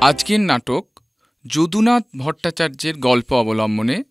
আজকের নাটক যদুনাথ ভট্টাচার্যের গল্প অবলম্বনে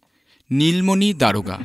নীলমণি দারোগা।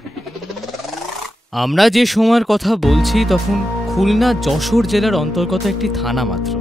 আমরা যে সময়ের কথা বলছি তখন খুলনা যশোর জেলার অন্তর্গত একটি থানা মাত্র।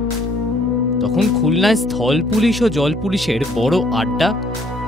তখন খুলনায় স্থল পুলিশ ও জল পুলিশের বড় আড্ডা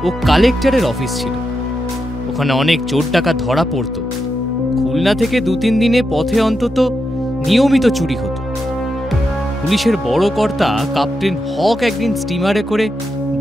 ও কালেক্টরের অফিস ছিল। ওখানে অনেক চোর টাকা ধরা পড়ত। খুলনা থেকে দু তিন দিনে পথে অন্তত নিয়মিত চুরি হতো। পুলিশের বড় কর্তা ক্যাপ্টেন হক একদিন স্টিমারে করে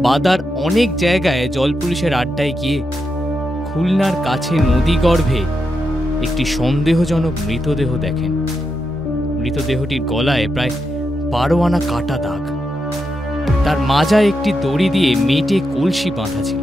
বাদার অনেক জায়গায় জল পুলিশের আড্ডায় গিয়ে খুলনার কাছে নদী গর্ভে একটি সন্দেহজনক মৃতদেহ দেখেন। মৃতদেহটির গলায় প্রায় বারো আনা কাটা দাগ। তার মাজা একটি দড়ি দিয়ে মেটে কলসি বাঁধা ছিল।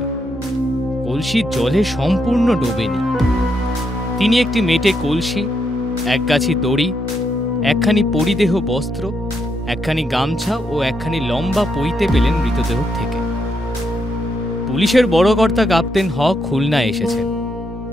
কলসি জলে সম্পূর্ণ ডোবেনি। তিনি একটি মেটে কলসি এক গাছি দড়ি, একখানি পরিদেহ বস্ত্র একখানি গামছা ও একখানি লম্বা পইতে পেলেন মৃতদেহ থেকে। পুলিশের বড় কর্তা কাপ্তেন হক খুলনায় এসেছেন।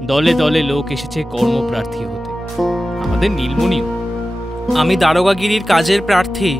দলে দলে লোক এসেছে কর্মপ্রার্থী হতে। আমাদের নীলমণিও। আমি দারোগাগিরির কাজের প্রার্থী।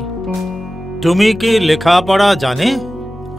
তুমি কি লেখাপড়া জানে?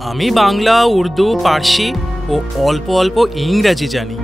আমি বাংলা, উর্দু, পার্সি ও অল্প অল্প ইংরাজি জানি।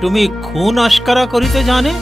তুমি খুন আস্কারা করিতে জানে?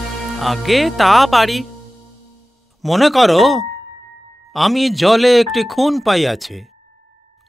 আগে তা পারি। মনে করো আমি জলে একটি খুন পাইয়াছে।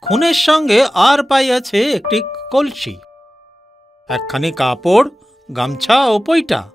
খুনের সঙ্গে আর পাইয়াছে একটি কলসি। একখানি কাপড় গামছা ও পইটা।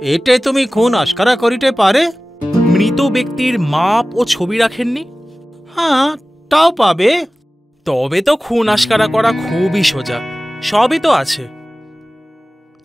এটে তুমি খুন আস্কারা করিতে পারে? মৃত ব্যক্তির মাপ ও ছবি রাখেননি? হ্যাঁ তাও পাবে। তবে তো খুন আস্কারা করা খুবই সোজা। সবই তো আছে।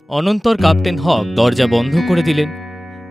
অনন্তর কাপ্তেন হক দরজা বন্ধ করে দিলেন।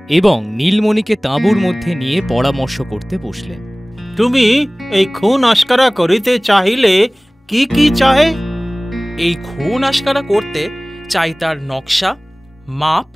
এবং নীলমণিকে তাঁবুর মধ্যে নিয়ে পরামর্শ করতে বসলেন। তুমি এই খুন আস্কারা করিতে চাহিলে কি কি চাহে? এই খুন আস্কারা করতে চাই তার নকশা মাপ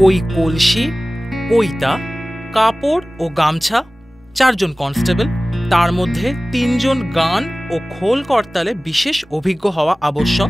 ওই কলসি পইতা কাপড় ও গামছা চারজন কনস্টেবল তার মধ্যে তিনজন গান ও খোল করতালে বিশেষ অভিজ্ঞ হওয়া আবশ্যক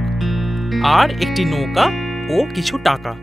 আর একটি নৌকা ও কিছু টাকা।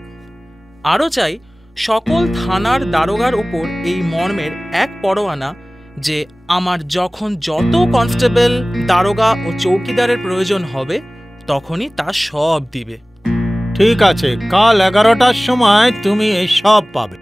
আরও চাই সকল থানার দারোগার ওপর এই মর্মের এক পরোয়ানা যে আমার যখন যত কনস্টেবল দারোগা ও চৌকিদারের প্রয়োজন হবে তখনই তা সব দিবে। ঠিক আছে কাল এগারোটার সময় তুমি এসব পাবে।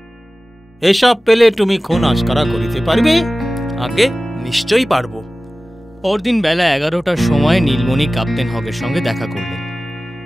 এসব পেলে তুমি খুন আস্কারা করিতে পারবে? আগে নিশ্চয়ই পারব। পরদিন বেলা এগারোটার সময় নীলমণি কাপ্তেন হকের সঙ্গে দেখা করলেন।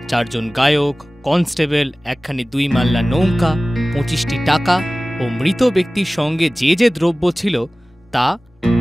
চারজন গায়ক কনস্টেবল, একখানি দুই মাল্লা নৌকা, পঁচিশটি টাকা ও মৃত ব্যক্তির সঙ্গে যে যে দ্রব্য ছিল তা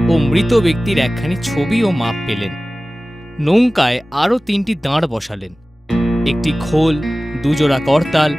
ও মৃত ব্যক্তির একখানি ছবি ও মাপ পেলেন। নৌকায় আরও তিনটি দাঁড় বসালেন। একটি খোল, দুজোড়া করতাল,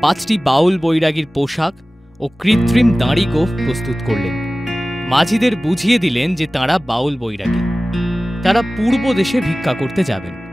পাঁচটি বাউল বৈরাগীর পোশাক ও কৃত্রিম দাঁড়ি গোফ প্রস্তুত করলেন। মাঝিদের বুঝিয়ে দিলেন যে তারা বাউল বৈরাগী। তারা পূর্ব দেশে ভিক্ষা করতে যাবেন।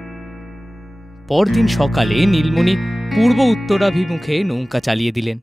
পরদিন সকালে নীলমণি পূর্ব উত্তরাভিমুখে নৌকা চালিয়ে দিলেন।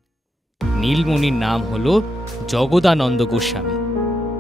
নীলমণির নাম হল জগদানন্দ গোস্বামী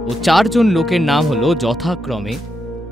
ও চারজন লোকের নাম হল যথাক্রমে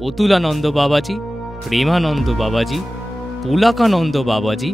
অতুলানন্দ বাবাজি, প্রেমানন্দ বাবাজি, পুলাকানন্দ বাবাজি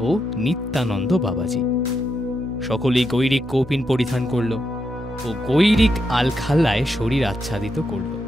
ও নিত্যানন্দ বাবাজি। সকলেই গৈরিক কৌপিন পরিধান করল ও গৈরিক আলখাল্লায় শরীর আচ্ছাদিত করল।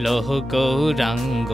লহ গৌরাঙ্গ।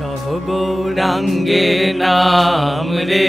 লহ গৌরাঙ্গে নাম রে।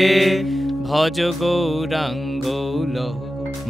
ভজ গৌরাঙ্গ লহ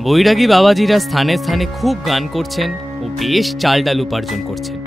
বৈরাগী বাবাজিরা স্থানে স্থানে খুব গান করছেন ও বেশ চাল ডাল উপার্জন করছেন।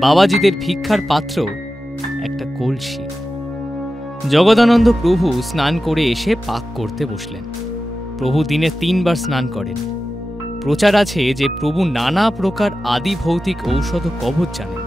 বাবাজিদের ভিক্ষার পাত্র একটা কলসি। জগদানন্দ প্রভু স্নান করে এসে পাক করতে বসলেন। প্রভু দিনে তিনবার স্নান করেন। প্রচার আছে যে প্রভু নানা প্রকার আদি ভৌতিক ঔষধ কবচ জানেন।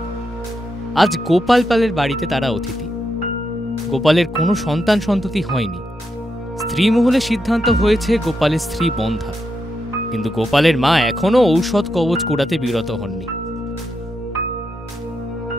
আজ গোপাল পালের বাড়িতে তারা অতিথি। গোপালের কোনো সন্তান সন্ততি হয়নি। স্ত্রী মহলে সিদ্ধান্ত হয়েছে গোপালের স্ত্রী বন্ধা। কিন্তু গোপালের মা এখনও ঔষধ কবচ কুড়াতে বিরত হননি।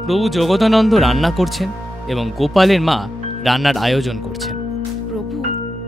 প্রভু জগদানন্দ রান্না করছেন এবং গোপালের মা রান্নার আয়োজন করছেন। প্রভু,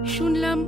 শুনলাম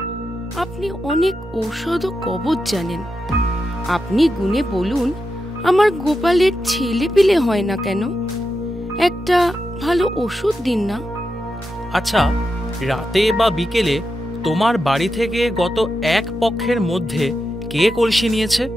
আপনি অনেক ঔষধ ও কবচ জানেন। আপনি গুনে বলুন, আমার গোপালের ছেলে পিলে হয় না কেন? একটা ভালো ওষুধ দিন না। আচ্ছা রাতে বা বিকেলে তোমার বাড়ি থেকে গত এক পক্ষের মধ্যে কে কলসি নিয়েছে?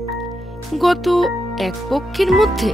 গত এক পক্ষের মধ্যে?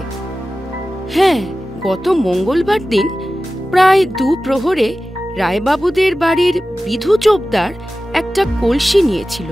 হ্যাঁ গত মঙ্গলবার দিন প্রায় দু প্রহরে রায়বাবুদের বাড়ির বিধু চোপদার একটা কলসি নিয়েছিল।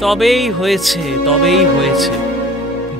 তবেই হয়েছে তবেই হয়েছে।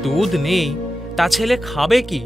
দুধ নেই তা ছেলে খাবে কি?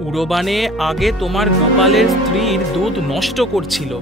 উড়োবানে আগে তোমার গোপালের স্ত্রীর দুধ নষ্ট করছিল।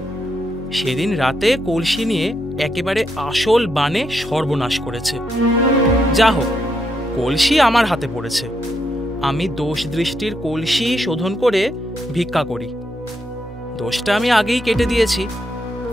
সেদিন রাতে কলসি নিয়ে একেবারে আসল বানে সর্বনাশ করেছে। যা হোক, কলসি আমার হাতে পড়েছে। আমি দোষ দৃষ্টির কলসি শোধন করে ভিক্ষা করি। দোষটা আমি আগেই কেটে দিয়েছি।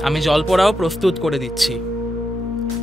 আমি জলপড়াও প্রস্তুত করে দিচ্ছি।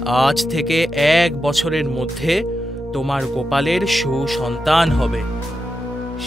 আজ থেকে এক বছরের মধ্যে তোমার গোপালের সুসন্তান হবে।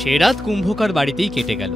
সে রাত কুম্ভকার বাড়িতেই কেটে গেল।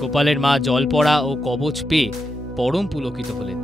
গোপালের মা জল পড়া ও কবচ পেয়ে পরম পুলকিত হলেন।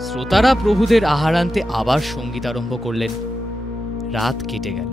শ্রোতারা প্রভুদের আহারান্তে আবার সংগীত আরম্ভ করলেন। রাত কেটে গেল।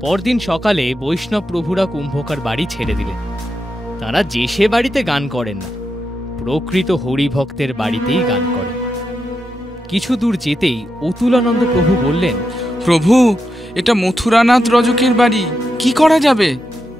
পরদিন সকালে বৈষ্ণব প্রভুরা কুম্ভকার বাড়ি ছেড়ে দিলেন। তারা যে সে বাড়িতে গান করেন না, প্রকৃত হরিভক্তের বাড়িতেই গান করেন। কিছু দূর যেতেই অতুলানন্দ প্রভু বললেন, প্রভু এটা মথুরানাথ রজকের বাড়ি। কি করা যাবে?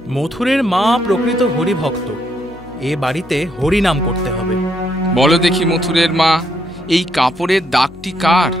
মথুরের মা প্রকৃত হরিভক্ত। এ বাড়িতে হরিনাম করতে হবে। বলো দেখি মথুরের মা এই কাপড়ের দাগটি কার?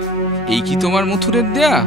এই কি তোমার মথুরের দেয়া?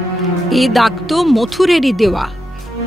এ দাগ তো মথুরেরই দেওয়া।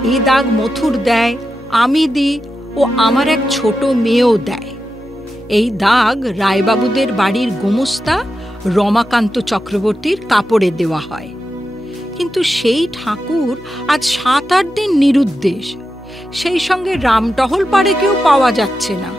এ দাগ মথুর দেয় আমি দিই ও আমার এক ছোট মেয়েও দেয়। এই দাগ রায়বাবুদের বাড়ির গোমস্তা রমাকান্ত চক্রবর্তীর কাপড়ে দেওয়া হয়। কিন্তু সেই ঠাকুর আজ সাত আট দিন নিরুদ্দেশ। সেই সঙ্গে রামটহল পাড়ে কেউ পাওয়া যাচ্ছে না।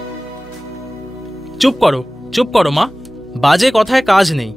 চুপ করো চুপ করো মা। বাজে কথায় কাজ নেই।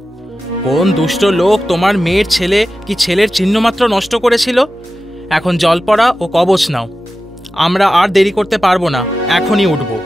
কোন দুষ্ট লোক তোমার মেয়ের ছেলে কি ছেলের চিহ্নমাত্র নষ্ট করেছিল? এখন জল পড়া ও কবচ নাও। আমরা আর দেরি করতে পারব না এখনই উঠবো।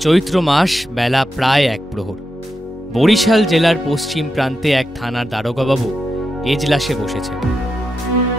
চৈত্র মাস বেলা প্রায় এক প্রহর। বরিশাল জেলার পশ্চিম প্রান্তে এক থানার দারোগাবাবু এজলাসে বসেছেন।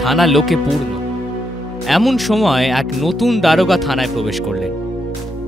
থানা লোকে পূর্ণ। এমন সময় এক নতুন দারোগা থানায় প্রবেশ করলেন।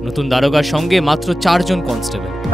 নতুন দারোগার সঙ্গে মাত্র চারজন কনস্টেবল।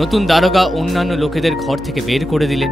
নতুন দারোগা অন্যান্য লোকেদের ঘর থেকে বের করে দিলেন।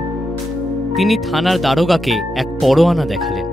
তিনি থানার দারোগাকে এক পরোয়ানা দেখালেন।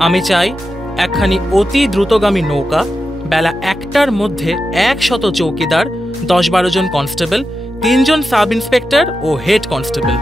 আমি চাই একখানি অতি দ্রুতগামী নৌকা, বেলা একটার মধ্যে একশত চৌকিদার, দশ বারো জন কনস্টেবল তিনজন সাব ইন্সপেক্টর ও হেড কনস্টেবল।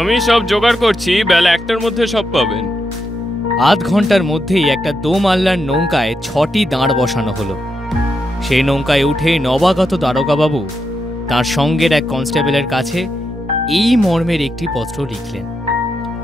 আমি সব জোগাড় করছি বেলা একটার মধ্যে সব পাবেন। আধ ঘণ্টার মধ্যেই একটা দোমাল্লার নৌকায় ছটি দাঁড় বসানো হলো। সেই নৌকায় উঠে নবাগত দারোগাবাবু তার সঙ্গের এক কনস্টেবলের কাছে এই মর্মের একটি পত্র লিখলেন।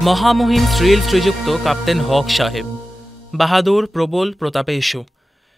মহামহিম শ্রীল শ্রীযুক্ত কাপ্তেন হক সাহেব। বাহাদুর প্রবল প্রতাপে প্রতাপেশু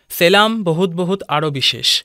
সেলাম বহুত বহুত আরও বিশেষ।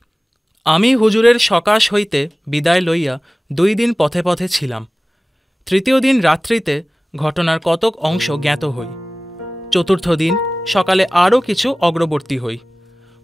আমি হুজুরের সকাশ হইতে বিদায় লইয়া দুই দিন পথে পথে ছিলাম। তৃতীয় দিন রাত্রিতে ঘটনার কতক অংশ জ্ঞাত হই। চতুর্থ দিন সকালে আরও কিছু অগ্রবর্তী হই।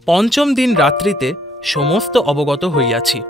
পঞ্চম দিন রাত্রিতে সমস্ত অবগত হইয়াছি।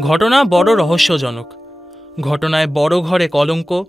ঘটনা বড় রহস্যজনক। ঘটনায় বড় ঘরে কলঙ্ক,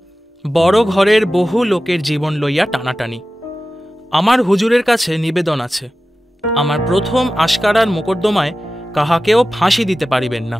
বড় ঘরের বহু লোকের জীবন লইয়া টানাটানি। আমার হুজুরের কাছে নিবেদন আছে। আমার প্রথম আশকারার মোকদ্দমায় কাহাকেও ফাঁসি দিতে পারিবেন না।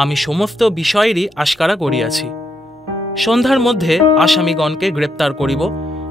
আমি সমস্ত বিষয়েরই আশকারা করিয়াছি। সন্ধ্যার মধ্যে আসামিগণকে গ্রেপ্তার করিব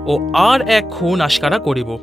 ও আর এক খুন আশকারা করিব।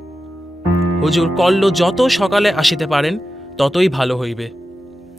হুজুর, কল্ল যত সকালে আসিতে পারেন, ততই ভালো হইবে।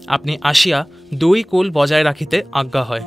আপনি আসিয়া দুই কুল বজায় রাখিতে আজ্ঞা হয়।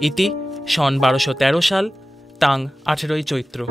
ইতি, সন বারোশো তেরো সাল, তাং আঠেরোই চৈত্র।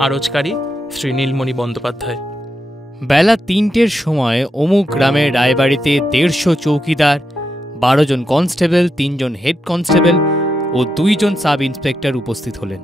আরজকারী শ্রী নীলমণি বন্দ্যোপাধ্যায়। বেলা তিনটের সময় অমুক গ্রামের রায়বাড়িতে দেড়শো চৌকিদার, বারো জন কনস্টেবল তিনজন হেড কনস্টেবল ও দুইজন সাব ইন্সপেক্টর উপস্থিত হলেন।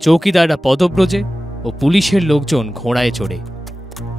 চৌকিদাররা পদব্রজে ও পুলিশের লোকজন ঘোড়ায় চড়ে।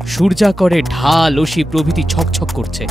সূর্যাকরে ঢাল লসি প্রভৃতি ছকছক করছে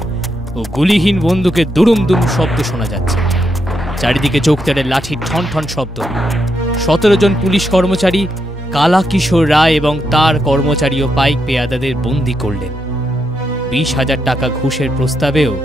ও গুলিহীন বন্দুকে দুরুম দুম শব্দ শোনা যাচ্ছে। চারিদিকে চৌকিদারের লাঠির ঠন ঠন শব্দ। সতেরো জন পুলিশ কর্মচারী কালা কিশোর রায় এবং তার কর্মচারী ও পাইক পেয়াদাদের বন্দি করলেন। বিশ হাজার টাকা ঘুষের প্রস্তাবেও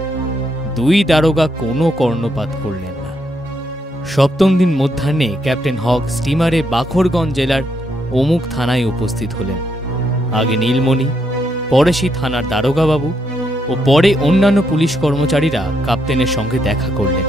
দুই দারোগা কোনো কর্ণপাত করলেন না। সপ্তম দিন মধ্যাহ্নে ক্যাপ্টেন হক স্টিমারে বাখরগঞ্জ জেলার অমুক থানায় উপস্থিত হলেন। আগে নীলমণি, পরে সেই থানার দারোগাবাবু ও পরে অন্যান্য পুলিশ কর্মচারীরা কাপ্তেনের সঙ্গে দেখা করলেন।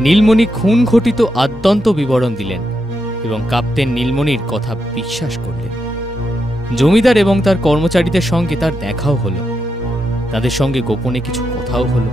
নীলমণি খুন ঘটিত আদ্যন্ত বিবরণ দিলেন। এবং কাপ্তেন নীলমণির কথা বিশ্বাস করলেন। জমিদার এবং তার কর্মচারীদের সঙ্গে তার দেখাও হলো। তাদের সঙ্গে গোপনে কিছু কথাও হলো।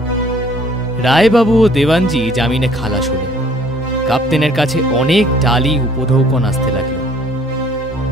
রায়বাবু ও দেওয়ানজি জামিনে খালাস হলেন। কাপ্তেনের কাছে অনেক ডালি উপঢৌকন আসতে লাগল।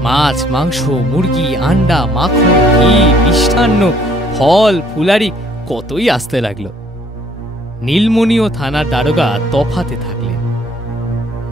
মাছ, মাংস, মুরগি, আন্ডা, মাখন, ঘি, মিষ্টান্ন, ফল, ফুলারি কতই আসতে লাগল। নীলমণি ও থানার দারোগা তফাতে থাকলেন।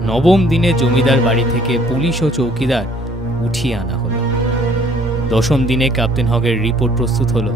নবম দিনে জমিদার বাড়ি থেকে পুলিশ ও চৌকিদার উঠিয়ে আনা হলো। দশম দিনে ক্যাপ্টেন হগের রিপোর্ট প্রস্তুত হলো।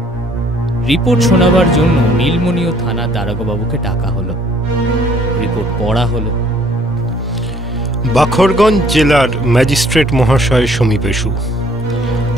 রিপোর্ট শোনাবার জন্য নীলমণি ও থানার দারোগাবাবুকে ডাকা হলো। রিপোর্ট পড়া হলো। বাখরগঞ্জ জেলার ম্যাজিস্ট্রেট মহাশয় সমীপেশু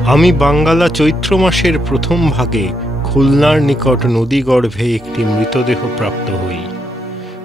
আমি বাঙ্গালা চৈত্র মাসের প্রথম ভাগে খুলনার নিকট নদীগর্ভে একটি মৃতদেহ প্রাপ্ত হই।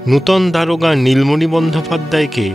নূতন দারোগা নীলমণি বন্দ্যোপাধ্যায়কে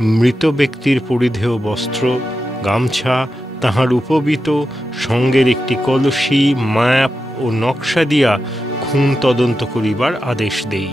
মৃত ব্যক্তির পরিধেয় বস্ত্র, গামছা, তাহার উপবিত, সঙ্গের একটি কলসি ম্যাপ ও নকশা দিয়া খুন তদন্ত করিবার আদেশ দেই।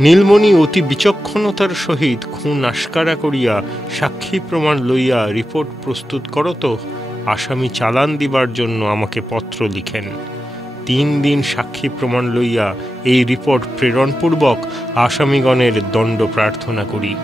নীলমণি অতি বিচক্ষণতার সহিত খুন আস্কারা করিয়া সাক্ষী প্রমাণ লইয়া রিপোর্ট প্রস্তুত করত, আসামি চালান দিবার জন্য আমাকে পত্র লিখেন। তিন দিন সাক্ষী প্রমাণ লইয়া এই রিপোর্ট প্রেরণপূর্বক আসামিগণের দণ্ড প্রার্থনা করি।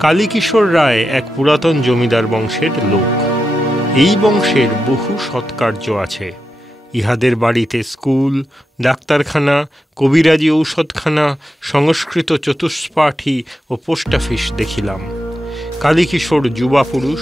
কালীকিশোর রায় এক পুরাতন জমিদার বংশের লোক। এই বংশের বহু সৎকার্য আছে। ইহাদের বাড়িতে স্কুল, ডাক্তারখানা, কবিরাজি ঔষধখানা, সংস্কৃত চতুষ্পাঠী ও পোস্ট অফিস দেখিলাম। কালীকিশোর যুবা পুরুষ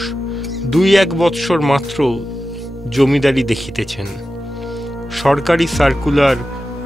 দুই এক বৎসর মাত্র জমিদারি দেখিতেছেন। সরকারি সার্কুলার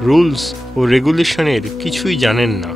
রুলস ও রেগুলেশনের কিছুই জানেন না।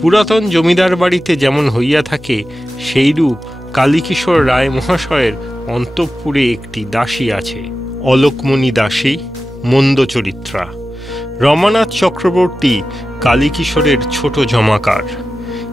পুরাতন জমিদার বাড়িতে যেমন হইয়া থাকে, সেইরূপ কালীকিশোর রায় মহাশয়ের অন্তঃপুরে একটি দাসী আছে, অলোকমণি দাসী, মন্দ চরিত্রা। রমানাথ চক্রবর্তী কালীকিশোরের ছোট জমাকার।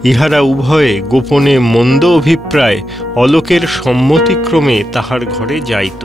ইহারা উভয়ে গোপনে মন্দ অভিপ্রায়, অলোকের সম্মতিক্রমে তাহার ঘরে যাইত।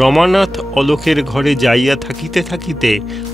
রমানাথ অলোকের ঘরে যাইয়া থাকিতে থাকিতে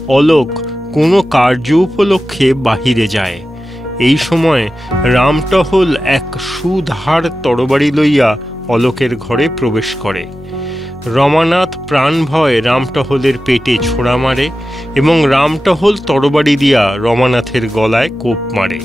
অলোক কোনো কার্য উপলক্ষে বাহিরে যায়। এই সময় রামটহল এক সুধার তরবারি লইয়া অলোকের ঘরে প্রবেশ করে। রমানাথ প্রাণ ভয় রামটহলের পেটে ছোড়া মারে এবং রামটহল তরবারি দিয়া রমানাথের গলায় কোপ মারে।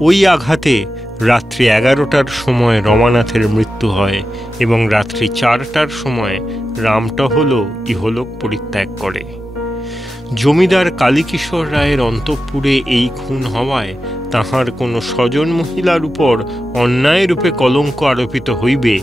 ওই আঘাতে রাত্রি এগারোটার সময় রমানাথের মৃত্যু হয় এবং রাত্রি চারটার সময় রামটহলও ইহলোক পরিত্যাগ করে। জমিদার কালীকিশোর রায়ের অন্তঃপুরে এই খুন হওয়ায় তাহার কোনো স্বজন মহিলার উপর অন্যায়রূপে কলঙ্ক আরোপিত হইবে,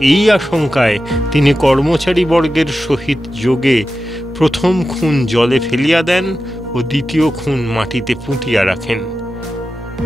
এই আশঙ্কায় তিনি কর্মচারী বর্গের সহিত যোগে প্রথম খুন জলে ফেলিয়া দেন ও দ্বিতীয় খুন মাটিতে পুঁটিয়া রাখেন।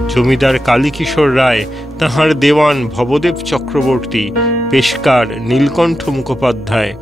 জমিদার কালীকিশোর রায় তাহার দেওয়ান ভবদেব চক্রবর্তী পেশকার নীলকণ্ঠ মুখোপাধ্যায়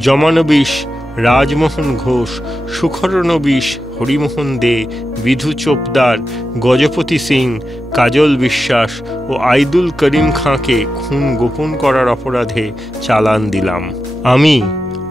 জমানবিশ রাজমোহন ঘোষ, সুখরনবিশ হরিমোহন দে, বিধু চোপদার, গজপতি সিং, কাজল বিশ্বাস ও আইদুল করিম খাঁকে খুন গোপন করার অপরাধে চালান দিলাম। আমি,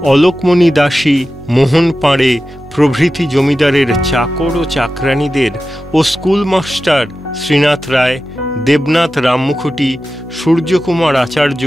অলোকমণি দাসী, মোহন পাঁড়ে, প্রভৃতি জমিদারের চাকর ও চাকরানীদের ও স্কুল মাস্টার শ্রীনাথ রায়, দেবনাথ রামমুখুটি, সূর্যকুমার আচার্য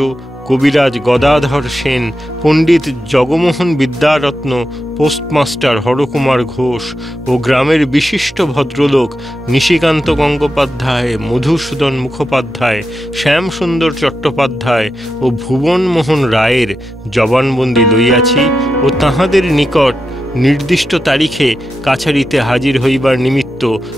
কবিরাজ গদাধর সেন, পণ্ডিত জগমোহন বিদ্যারত্ন, পোস্টমাস্টার হরকুমার ঘোষ ও গ্রামের বিশিষ্ট ভদ্রলোক নিশিকান্ত গঙ্গোপাধ্যায়, মধুসূদন মুখোপাধ্যায়, শ্যামসুন্দর চট্টোপাধ্যায় ও ভুবনমোহন রায়ের জবানবন্দি লইয়াছি ও তাহাদের নিকট নির্দিষ্ট তারিখে কাছারিতে হাজির হইবার নিমিত্ত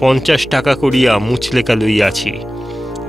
পঞ্চাশ টাকা করিয়া মুচলেকা লইয়াছি।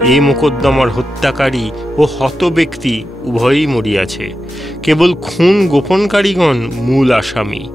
এ মোকদ্দমার হত্যাকারী ও হত ব্যক্তি উভয়ই মরিয়াছে। কেবল খুন গোপনকারীগণ মূল আসামি।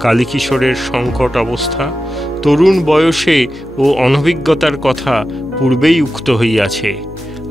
কালীকিশোরের সংকট অবস্থা, তরুণ বয়সে ও অনভিজ্ঞতার কথা পূর্বেই উক্ত হইয়াছে।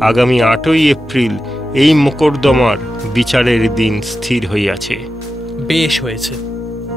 আগামী আটই এপ্রিল এই মোকদ্দমার বিচারের দিন স্থির হইয়াছে। বেশ হয়েছে।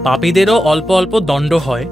পাপীদেরও অল্প অল্প দণ্ড হয়,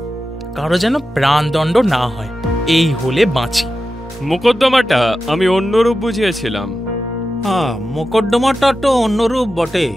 কারও যেন প্রাণদণ্ড না হয়, এই হলে বাঁচি। মোকদ্দমাটা আমি অন্যরূপ বুঝিয়েছিলাম। হ্যাঁ মোকদ্দমাটা তো অন্যরূপ বটে।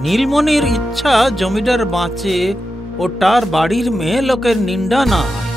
নীলমণির ইচ্ছা জমিদার বাঁচে ও তার বাড়ির মেয়ে লোকের নিন্দা না হয়।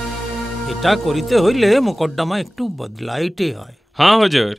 এটা করিতে হইলে মোকদ্দমা একটু বদলাইতে হয়। হ্যাঁ হজর।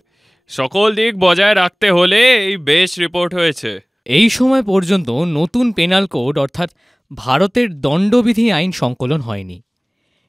সকল দিক বজায় রাখতে হলে এই বেশ রিপোর্ট হয়েছে। এই সময় পর্যন্ত নতুন পেনাল কোড অর্থাৎ ভারতের দণ্ডবিধি আইন সংকলন হয়নি।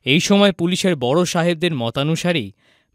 এই সময় পুলিশের বড় সাহেবদের মতানুসারেই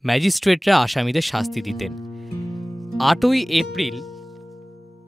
ম্যাজিস্ট্রেটরা আসামিদের শাস্তি দিতেন। আটই এপ্রিল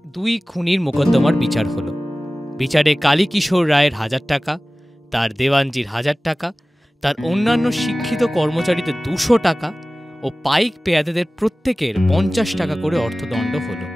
দুই খুনির মোকদ্দমার বিচার হলো। বিচারে কালীকিশোর রায়ের হাজার টাকা, তার দেওয়ানজির হাজার টাকা, তার অন্যান্য শিক্ষিত কর্মচারীদের দুশো টাকা ও পাইক পেয়াদেদের প্রত্যেকের পঞ্চাশ টাকা করে অর্থদণ্ড হলো।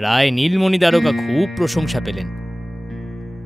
রায় নীলমণি দ্বারকা খুব প্রশংসা পেলেন।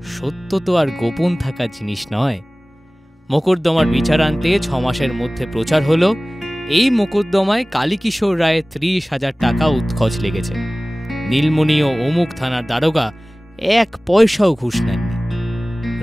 সত্য তো আর গোপন থাকা জিনিস নয়। মোকদ্দমার বিচার আনতে ছ মাসের মধ্যে প্রচার হলো এই মোকদ্দমায় কালীকিশোর রায়ের ত্রিশ হাজার টাকা উৎখচ লেগেছে। নীলমণি ও অমুক থানার দারোগা এক পয়সাও ঘুষ নেননি।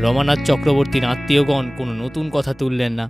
রমানাথ চক্রবর্তীর আত্মীয়গণ কোনো নতুন কথা তুললেন না।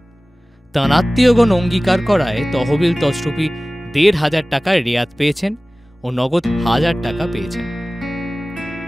তাঁর আত্মীয়গণ অঙ্গীকার করায় তহবিল তছরূপী দেড় হাজার টাকার রেয়াত পেয়েছেন ও নগদ হাজার টাকা পেয়েছেন।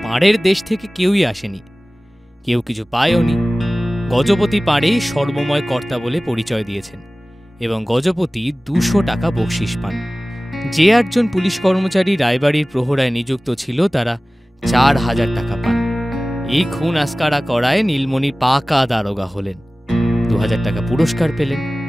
পাড়ের দেশ থেকে কেউই আসেনি। কেউ কিছু পায়ওনি। গজপতি পাড়েই সর্বময় কর্তা বলে পরিচয় দিয়েছেন। এবং গজপতি দুশো টাকা বকশিস পান। যে আটজন পুলিশ কর্মচারী রায়বাড়ির প্রহরায় নিযুক্ত ছিল, তারা চার হাজার টাকা পান। এই খুন আস্কারা করায় নীলমণি পাকা দারোগা হলেন। দু হাজার টাকা পুরস্কার পেলেন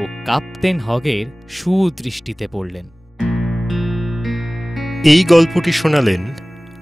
ও কাপ্তেন হগের সুদৃষ্টিতে পড়লেন। এই গল্পটি শোনালেন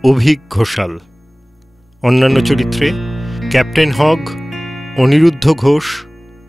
অভিক ঘোষাল। অন্যান্য চরিত্রে ক্যাপ্টেন হগ অনিরুদ্ধ ঘোষ,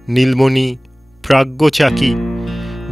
নীলমণি প্রাজ্ঞ চাকি।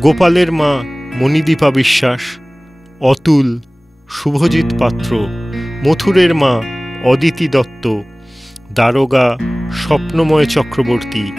গোপালের মা মণিদীপা বিশ্বাস, অতুল, শুভজিৎ পাত্র, মথুরের মা অদিতি দত্ত, দারোগা স্বপ্নময় চক্রবর্তী,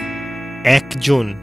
একজন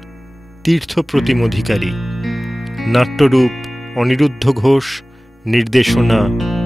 তীর্থ প্রতিম অধিকারী নাট্যরূপ অনিরুদ্ধ ঘোষ, নির্দেশনা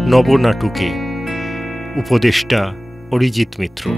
নবনাটুকে। উপদেষ্টা অরিজিৎ মিত্র।